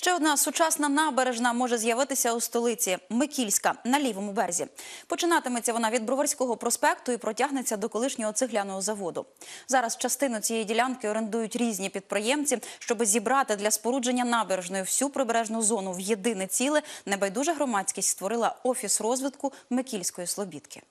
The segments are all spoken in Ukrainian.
Ще одна сучасна набережна може з'явитися у столиці Микільська на лівому березі. Починатиметься вона від Броварського проспекту і протягнеться до колишнього цегляного заводу. Зараз частину цієї ділянки орендують різні підприємці, щоб зібрати для спорудження набережної всю прибережну зону в єдине ціле. Небайдужа громадськість створила офіс розвитку Микільської Слобідки.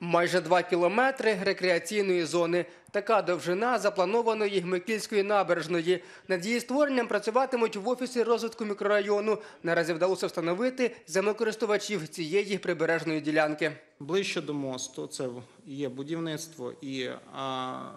Майже два кілометри рекреаційної зони. Така довжина запланованої Микільської набережної. Над її створенням працюватимуть в офісі розвитку мікрорайону. Наразі вдалося встановити землекористувачів цієї прибережної ділянки. Ближче до мосту це є будівництво і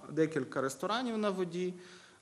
декілька ресторанів на воді.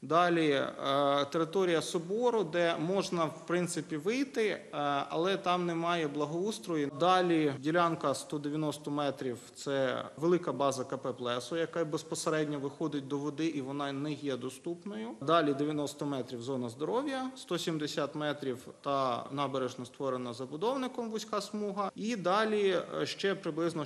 Далі е, територія собору, де можна в принципі вийти, е, але там немає благоустрою. Далі ділянка 190 метрів. Це велика база КП Плесо, яка безпосередньо виходить до води, і вона не є доступною. Далі 90 метрів зона здоров'я, 170 метрів та набережна створена забудовником вузька смуга. І далі е, ще приблизно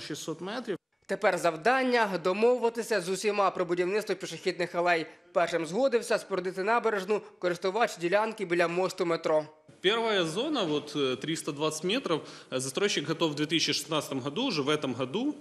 600 метрів. Тепер завдання домовитися з усіма про будівництво пішохідних алей. Першим згодився спорудити набережну користувач ділянки біля мосту метро. Первая зона, вот э, 320 метров, э, застройщик готов в 2016 году, уже в этом году,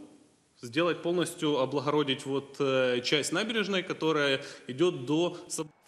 сделать полностью, облагородить вот э, часть набережной, которая идет до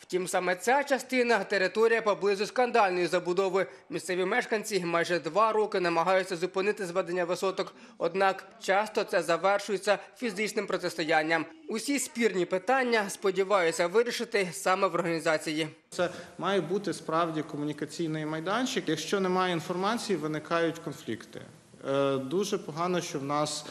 Втім, саме ця частина територія поблизу скандальної забудови. Місцеві мешканці майже два роки намагаються зупинити зведення висоток. Однак часто це завершується фізичним протистоянням. Усі спірні питання сподіваються вирішити саме в організації. Це має бути справді комунікаційний майданчик. Якщо немає інформації, виникають конфлікти. Е, Дуже погано, що в нас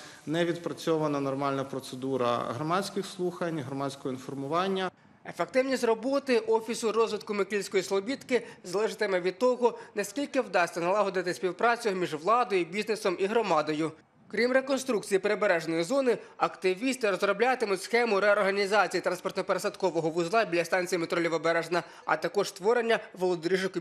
не відпрацьована нормальна процедура громадських слухань, громадського інформування. Ефективність роботи офісу розвитку Микільської Слобідки залежатиме від того, наскільки вдасться налагодити співпрацю між владою, бізнесом і громадою. Крім реконструкції прибережної зони, активісти розроблятимуть схему реорганізації транспортно-пересадкового вузла біля станції метро Лівобережна, а також створення володоріжок у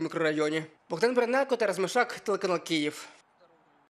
мікрорайоні. Богдан Бренеко, Тарас Мишак, телеканал Київ.